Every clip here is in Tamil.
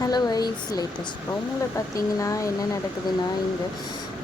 ஹலோ வைஸ் லேட்டஸ்ட் ப்ரோமோவில் பார்த்தீங்கன்னா என்ன நடக்குதுன்னா இங்கே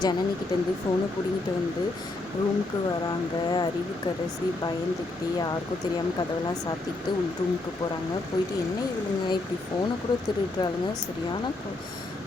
ஜனனிக்கிட்டேருந்து ஃபோனை பிடிங்கிட்டு வந்து ரூமுக்கு வராங்க. அறிவுக்கரசி பயந்துக்கிட்டு யாருக்கும் தெரியாமல் கதவெல்லாம் சாத்திட்டு உள் ரூமுக்கு போகிறாங்க போயிட்டு என்ன இவளுங்க? இப்படி ஃபோனை கூட திருடுறாளுங்க. சரியான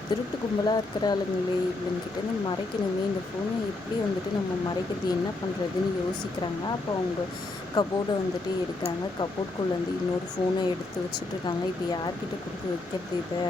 திருட்டு கும்பலாக இருக்கிற ஆளுங்களே இவங்ககிட்டேருந்து மறைக்கணுமே. இந்த ஃபோனை எப்படி வந்துட்டு நம்ம மறைக்கிறது என்ன பண்ணுறதுன்னு யோசிக்கிறாங்க. அப்போ அவங்க கபோர்டை வந்துட்டு எடுக்கிறாங்க. கபோர்ட்குள்ளேருந்து இன்னொரு ஃபோனை எடுத்து வச்சுட்ருக்காங்க இப்போ யார்கிட்ட கொடுத்து வைக்கிறது இதை?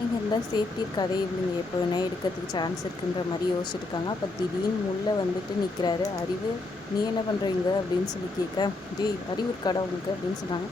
இங்கே இருந்தால் சேஃப்டி இருக்காதே இவங்க. எப்போ வேணால் எடுக்கிறதுக்கு சான்ஸ் இருக்குன்ற மாதிரி யோசிச்சுருக்காங்க அப்போ திடீர்னு முள்ள வந்துட்டு நிற்கிறாரு அறிவு நீ என்ன பண்ணுறீங்க அப்படின்னு சொல்லி கேட்க டேய் அறிவு இருக்காடா உனக்கு? அப்படின்னு சொன்னாங்க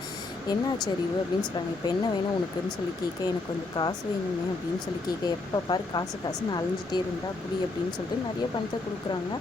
என்னாச்சு அறிவு? அப்படின்னு சொல்கிறாங்க இப்போ என்ன வேணும் உனக்குன்னு சொல்லி கேட்க எனக்கு கொஞ்சம் காசு வேணுமே அப்படின்னு சொல்லி கேட்க எப்போ பாரு காசு காசுன்னு அழிஞ்சிட்டே இருந்தால் அப்படி அப்படின்னு சொல்லிட்டு நிறைய பணத்தை கொடுக்குறாங்க.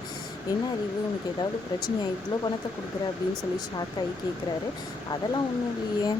என்ன அறிவு உனக்கு ஏதாவது பிரச்சனையா? இவ்வளோ பணத்தை கொடுக்குற அப்படின்னு சொல்லி ஷாக் ஆகி கேட்குறாரு அதெல்லாம் ஒன்றும் இல்லையே.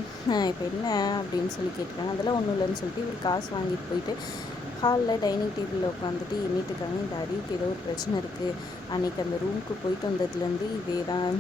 இப்போ என்ன அப்படின்னு சொல்லி கேட்குறாங்க அதெல்லாம் ஒன்றும் இல்லைன்னு சொல்லிட்டு இவர் காசு வாங்கிட்டு போயிட்டு ஹாலில் டைனிங் டேபிளில் உட்காந்துட்டு எண்ணிட்டுருக்காங்க இந்த அறிவுக்கு ஏதோ ஒரு பிரச்சனை இருக்குது அன்றைக்கி அந்த ரூமுக்கு போயிட்டு வந்ததுலேருந்து இதே தான்.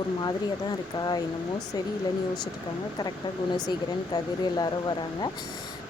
ஒரு மாதிரியாக தான் இருக்கா? என்னமோ சரியில்லைன்னு யோசிச்சுட்ருக்காங்க கரெக்டாக குணசேகரன் கதிர் எல்லோரும் வராங்க.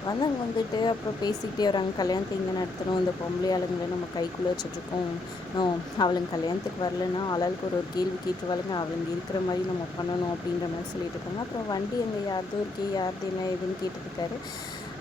வந்தவங்க வந்துட்டு அப்புறம் பேசிக்கிட்டே வராங்க. கல்யாணத்தை இங்கே நடத்தணும்? இந்த பொம்பளை ஆளுங்களை நம்ம கைக்குள்ளே வச்சுட்ருக்கோம். நோ அவளுங்க கல்யாணத்துக்கு வரலன்னா ஆளாளுக்கு ஒரு ஒரு கேள்வி கேட்டுருவாளுங்க. அவளுங்க இருக்கிற மாதிரி நம்ம பண்ணணும் அப்படின்ற மாதிரி சொல்லிட்டு இருக்காங்க அப்புறம் வண்டி அங்கே யார்தோ இருக்கே யார்து என்ன ஏதுன்னு கேட்டுருக்காரு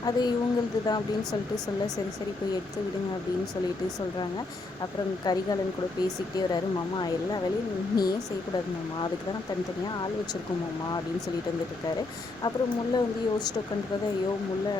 அது இவங்களது தான் அப்படின்னு சொல்லிட்டு சொல்ல சரி சரி போய் எடுத்து விடுங்க அப்படின்னு சொல்லிட்டு சொல்கிறாங்க அப்புறம் கரிகாலன் கூட பேசிக்கிட்டே வராரு மாமா எல்லா வேலையும் நீயே செய்யக்கூடாது மாமா. அதுக்கு தான் தனித்தனியாக ஆள் வச்சுருக்கோம் மாமா அப்படின்னு சொல்லிட்டு வந்துட்டு இருக்காரு. அப்புறம் முல்லை வந்து யோசிச்சுட்டு பார்த்தா ஐயோ முல்லை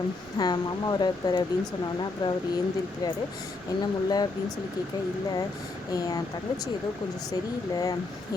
மாமா வர இருப்பார் அப்படின்னு சொன்னோன்னே அப்புறம் அவர் ஏந்திருக்கிறாரு என்ன முல்லை? அப்படின்னு சொல்லி கேட்க இல்லை என் தங்கச்சி ஏதோ கொஞ்சம் சரியில்லை.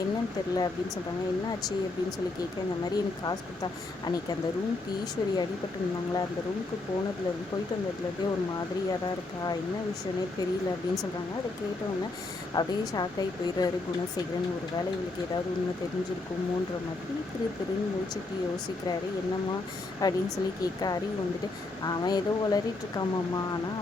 என்னன்னு தெரில அப்படின்னு சொல்கிறாங்க என்னாச்சு? அப்படின்னு சொல்லி கேட்க இந்த மாதிரி எனக்கு காசு கொடுத்தா அன்றைக்கி அந்த ரூம்க்கு ஈஸ்வரி அடிபட்டு இருந்தாங்களா அந்த ரூம்க்கு ஊருக்கு போனதுலேருந்து போயிட்டு வந்ததுலேருந்தே ஒரு மாதிரியாக தான் இருக்கா? என்ன விஷயமே தெரியல அப்படின்னு சொல்கிறாங்க அதை கேட்டவுடனே அப்படியே ஷாக் ஆகி போயிடுறாரு குணசேகரன். ஒரு வேலை இவளுக்கு ஏதாவது உண்மை தெரிஞ்சிருக்குமோன்ற மாதிரி திரு திருன்னு முடிச்சுட்டு யோசிக்கிறாரு. என்னம்மா அப்படின்னு சொல்லி கேட்க அறிவு வந்துட்டு அவன் ஏதோ வளரிட்டு இருக்காமாம்மா ஆனால்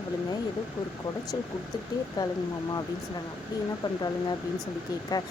அவளுங்க ஏதோ ஒரு குடைச்சல் கொடுத்துட்டே இருக்காளுங்க மாமா அப்படின்னு சொல்கிறாங்க அப்படி என்ன பண்ணுறாளுங்க அப்படின்னு சொல்லி கேட்க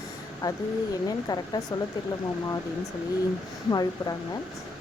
அது என்னன்னு கரெக்டாக சொல்ல தெரியல மாமா அப்படின்னு சொல்லி மழுப்புறாங்க.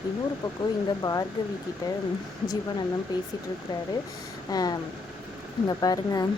இன்னொரு பக்கம் இந்த பார்கவி கிட்ட ஜீவானந்தம் பேசிகிட்டு இருக்கிறாரு. இங்கே பாருங்கள்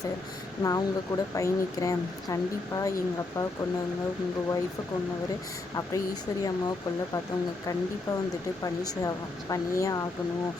சார் நான் உங்கள் கூட பயணிக்கிறேன். கண்டிப்பாக எங்கள் அப்பா கொண்டவங்க உங்கள் ஒய்ஃபை கொண்டவர் அப்புறம் ஈஸ்வரி அம்மாவை கொல்ல பார்த்தவங்க கண்டிப்பாக வந்துட்டு பனிஷ் பண்ணியே ஆகணும்.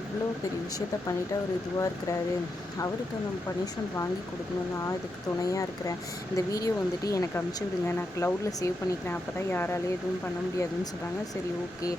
எவ்வளோ பெரிய விஷயத்த பண்ணிவிட்டு அவர் இதுவாக இருக்கிறாரு. அவருக்கு நம்ம பனிஷ்மெண்ட் வாங்கி கொடுக்கணும். நான் இதுக்கு துணையாக இருக்கிறேன். இந்த வீடியோ வந்துட்டு எனக்கு அமுச்சு விடுங்க. நான் க்ளவுடில் சேவ் பண்ணிக்கிறேன். அப்போ தான் யாராலையும் எதுவும் பண்ண முடியாதுன்னு சொல்கிறாங்க சரி ஓகே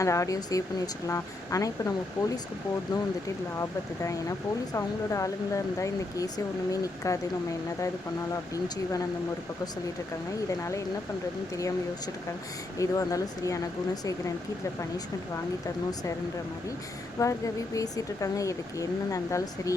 அந்த ஆடியோ சேவ் பண்ணி வச்சுக்கலாம். ஆனால் இப்போ நம்ம போலீஸ்க்கு போகிறதும் வந்துட்டு இதில் ஆபத்து தான் ஏன்னா போலீஸ் அவங்களோட ஆளுங்களாக இருந்தால் இந்த கேஸே ஒன்றுமே நிற்காது நம்ம என்ன தான் இது பண்ணாலும் அப்படின்னு ஜீவானந்தம் ஒரு பக்கம் சொல்லிட்டு இருக்காங்க இதனால் என்ன பண்ணுறதுன்னு தெரியாமல் யோசிச்சுருக்காங்க. எதுவாக இருந்தாலும் சரியான குணசேகரனுக்கு இதில் பனிஷ்மெண்ட் வாங்கி தரணும் சார்ன்ற மாதிரி பார்கவி பேசிகிட்டு இருக்காங்க எதுக்கு என்ன நடந்தாலும் சரி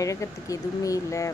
இழகிறதுக்கு எதுவுமே இல்லை.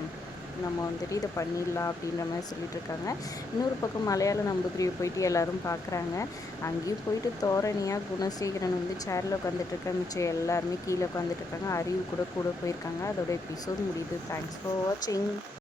நம்ம வந்துட்டு இதை பண்ணிடலாம் அப்படின்ற மாதிரி சொல்லிட்டு இருக்காங்க இன்னொரு பக்கம் மலையாள நம்புதிரியை போயிட்டு எல்லாரும் பார்க்குறாங்க. அங்கேயும் போயிட்டு தோரணியாக குணசேகரன் வந்து சேரில் உட்காந்துட்டு இருக்க மிச்சம் எல்லாருமே கீழே உட்காந்துட்டு இருக்காங்க அறிவு கூட கூட போயிருக்காங்க. அதோட எபிசோட் முடியுது. தேங்க்ஸ் ஃபார் வாட்சிங்